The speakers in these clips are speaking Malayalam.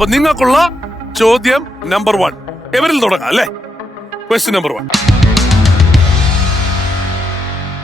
അപ്പൊ നിങ്ങൾക്കുള്ള ചോദ്യം നമ്പർ വൺ എവരിൽ തുടങ്ങാം അല്ലേ? ക്വസ്റ്റ്യൻ നമ്പർ വൺ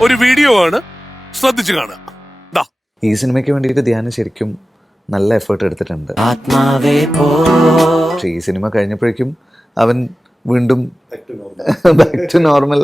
ഒരു വീഡിയോ ആണ് ശ്രദ്ധിച്ചു കാണുക. ദാ. ഈ സിനിമയ്ക്ക് വേണ്ടിയിട്ട് ധ്യാനം ശരിക്കും നല്ല എഫേർട്ട് എടുത്തിട്ടുണ്ട്. പക്ഷെ ഈ സിനിമ കഴിഞ്ഞപ്പോഴേക്കും അവൻ വീണ്ടും ബാക്ക് ടു നോർമൽ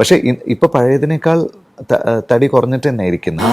പക്ഷെ ഇപ്പൊ പഴയതിനേക്കാൾ തടി കുറഞ്ഞിട്ട് തന്നെ ഇരിക്കുന്നത്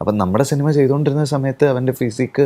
അപ്പൊ നമ്മുടെ സിനിമ ചെയ്തുകൊണ്ടിരുന്ന സമയത്ത് അവന്റെ ഫിസിക്ക്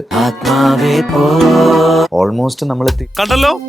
ഓൾമോസ്റ്റ് നമ്മൾ കണ്ടല്ലോ?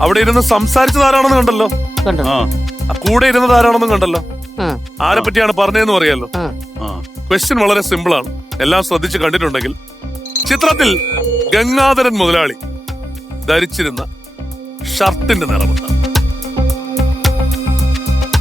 അവിടെ ഇരുന്ന് സംസാരിച്ചത് ആരാണെന്ന് കണ്ടല്ലോ? കണ്ടോ. ആ കൂടെ ഇരുന്നത് ആരാണെന്നും കണ്ടല്ലോ ആരെ പറ്റിയാണ് പറഞ്ഞതെന്ന് അറിയാലോ? ആ. ക്വസ്റ്റ്യൻ വളരെ സിമ്പിൾ ആണ്. എല്ലാം ശ്രദ്ധിച്ച് കണ്ടിട്ടുണ്ടെങ്കിൽ ചിത്രത്തിൽ ഗംഗാധരൻ മുതലാളി ധരിച്ചിരുന്ന ഷർട്ടിന്റെ നിറമെന്താണ്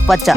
പച്ച.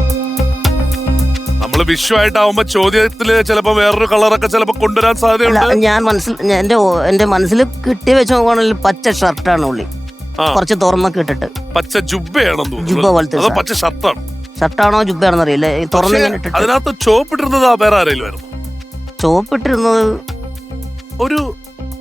നമ്മൾ വിഷുവായിട്ടാവുമ്പോ ചോദ്യത്തിൽ ചിലപ്പോ വേറൊരു കളറൊക്കെ ചിലപ്പോ കൊണ്ടുവരാൻ സാധ്യത സാധ്യതയുണ്ട് ഞാൻ മനസ്സിൽ ഞാൻ- എന്റെ ഓ- എന്റെ മനസ്സിൽ കിട്ടി വെച്ച് നോക്കുകയാണെങ്കിൽ പച്ച ഷർട്ടാണ് ഉള്ളി. ആ. കുറച്ച് തുറന്നൊക്കെ ഇട്ടിട്ട്. പച്ച ജുബയാണെന്ന് ജുബ്ബ തോന്നുന്നു പോലത്തെ അതോ സാധനം. പച്ച ഷർട്ടാണ്? ഷർട്ടാണോ ജുബയാണെന്ന് അറിയില്ല തുറന്ന് പക്ഷേ ഇങ്ങനെ ഇട്ടിട്ട്. അതിനകത്ത് ചോപ്പിട്ടിരുന്നത് ആ വേറെ ആരെങ്കിലും ആയിരുന്നു? ചോപ്പിട്ടിരുന്നത് ഒരു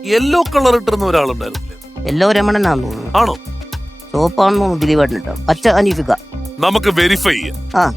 യെല്ലോ കളർ ഇട്ടിരുന്ന ഒരാളുണ്ടായിരുന്നില്ലേ? എല്ലോ രമണനാന്ന് തോന്നുന്നു. ആണോ? ചോപ്പാണെന്ന് തോന്നുന്നു ദിലീപായിട്ടിട്ട പച്ച അനീഫിക്ക. നമുക്ക് വെരിഫൈ ചെയ്യാം. ആ.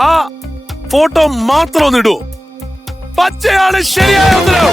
ആ ഫോട്ടോ മാത്രം ഒന്ന് ഇടൂ. പച്ചയാണ് ശരിയായ ഉത്തരം.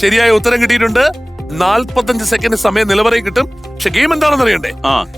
ശരിയായ ഉത്തരം കിട്ടിയിട്ടുണ്ട്. നാൽപ്പത്തഞ്ച് സെക്കൻഡ് സമയം നിലവറ കിട്ടും. പക്ഷെ ഗെയിം എന്താണെന്ന് അറിയണ്ടേ?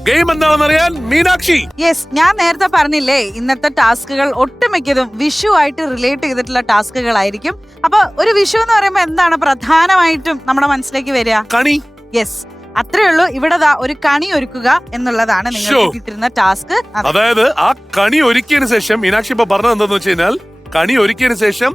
ഗെയിം എന്താണെന്ന് അറിയാൻ മീനാക്ഷി. യെസ് ഞാൻ നേരത്തെ പറഞ്ഞില്ലേ ഇന്നത്തെ ടാസ്കുകൾ ഒട്ടുമിക്കതും വിഷു ആയിട്ട് റിലേറ്റ് ചെയ്തിട്ടുള്ള ടാസ്കുകളായിരിക്കും. അപ്പൊ ഒരു വിഷു എന്ന് പറയുമ്പോൾ എന്താണ് പ്രധാനമായിട്ടും നമ്മുടെ മനസ്സിലേക്ക് വരിക? കണി. യെസ് അത്രേ ഉള്ളൂ. ഇവിടെ ഒരു കണി ഒരുക്കുക എന്നുള്ളതാണ് നിങ്ങൾ കിട്ടിയിരുന്ന ടാസ്ക്. അതായത് ആ കണി ഒരുക്കിയതിനു ശേഷം മീനാക്ഷി ഇപ്പൊ പറഞ്ഞത് എന്താന്ന് വെച്ച് കഴിഞ്ഞാൽ കണി ഒരുക്കിയതിനു ശേഷം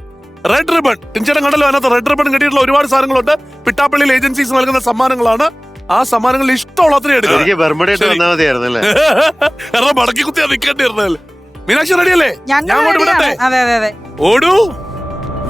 റെഡ് റിബൺ ടിഞ്ചടം കണ്ടല്ലോ അതിനകത്ത് റെഡ് റിബൺ കിട്ടിയിട്ടുള്ള ഒരുപാട് സാധനങ്ങളുണ്ട്. പിട്ടാപ്പള്ളിയിൽ ഏജൻസീസ് നൽകുന്ന സമ്മാനങ്ങളാണ്. ആ സമ്മാനങ്ങൾ ഇഷ്ടമുള്ള അത്രയും എടുക്കുക എനിക്ക് ബർമുഡയായിട്ട് ശരി. വന്നാൽ മതിയായിരുന്നു അല്ലേ കാരണം മടക്കി കുത്തിയാ നിൽക്കേണ്ടിയിരുന്നല്ലേ മീനാക്ഷി റെഡിയല്ലേ ഞങ്ങൾ അങ്ങോട്ട് ready ആണ്. വിടട്ടെ അതെ അതെ അതെ. ഓടൂ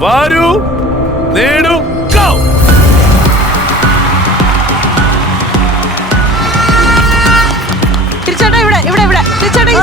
വാരൂ നേടൂ.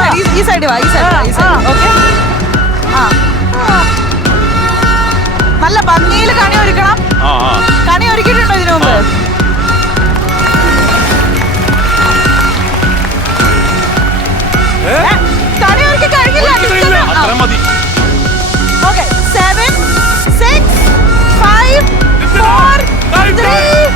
സൈഡ് ഈ സൈഡ് വാ ഈ സൈഡ് വാ ഈ സൈഡ് ഓക്കെ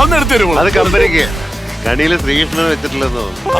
അന്ന് അത് കമ്പനിക്ക്. കണിയിൽ ശ്രീകൃഷ്ണൻ വെച്ചിട്ടില്ലെന്ന് തോന്നുന്നു.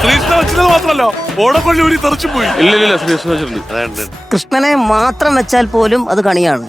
ശ്രീകൃഷ്ണ വെച്ചത് മാത്രമല്ല ഓടക്കൊള്ളി ഊരി തെറിച്ചു പോയി. ഇല്ല ഇല്ല വെച്ചിട്ടുണ്ട് കൃഷ്ണനെ മാത്രം വെച്ചാൽ പോലും അത് കണിയാണ്.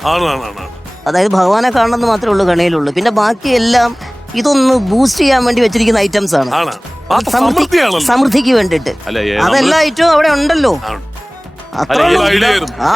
അതായത് ഭഗവാനെ കാണണമെന്ന് മാത്രമേ ഉള്ളൂ കണിയിലുള്ളൂ. പിന്നെ ബാക്കി എല്ലാം ഇതൊന്ന് ബൂസ്റ്റ് ചെയ്യാൻ വേണ്ടി വെച്ചിരിക്കുന്ന ഐറ്റംസ് ആണ്. സമൃദ്ധിക്ക് വേണ്ടിട്ട് അതെല്ലാം ഐറ്റവും അവിടെ ഉണ്ടല്ലോ. അല്ല, ഈ-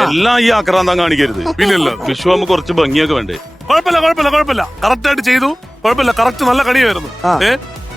എല്ലാം ഈ ആക്രാന്തം കാണിക്കരുത്. പിന്നല്ല വിഷു ആകുമ്പോ കുറച്ച് ഭംഗിയൊക്കെ വേണ്ടേ? കുഴപ്പമില്ല കുഴപ്പമില്ല കുഴപ്പമില്ല. കറക്റ്റ് ആയിട്ട് ചെയ്തു. കുഴപ്പമില്ല കറക്റ്റ് നല്ല കണിയായിരുന്നു. ആ. ഏ?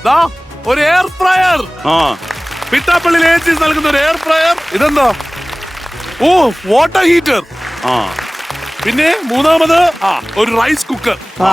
ദാ ഒരു എയർ ഫ്രയർ ആ. പിട്ടാപ്പള്ളി ഏജൻസീസ് നൽകുന്ന ഒരു എയർ ഫ്രയർ ഇതെന്താ? ഓ വാട്ടർ ഹീറ്റർ ആ. പിന്നെ മൂന്നാമത് ആ. ഒരു റൈസ് കുക്കർ ആ.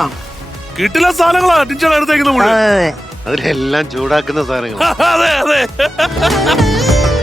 കിട്ടില്ല സാധനങ്ങളാ ടീച്ചർ എടുത്തേക്കുന്ന മുഴുവൻ. അതെ അതിലെല്ലാം ചൂടാക്കുന്ന സാധനങ്ങൾ അതെ അതെ.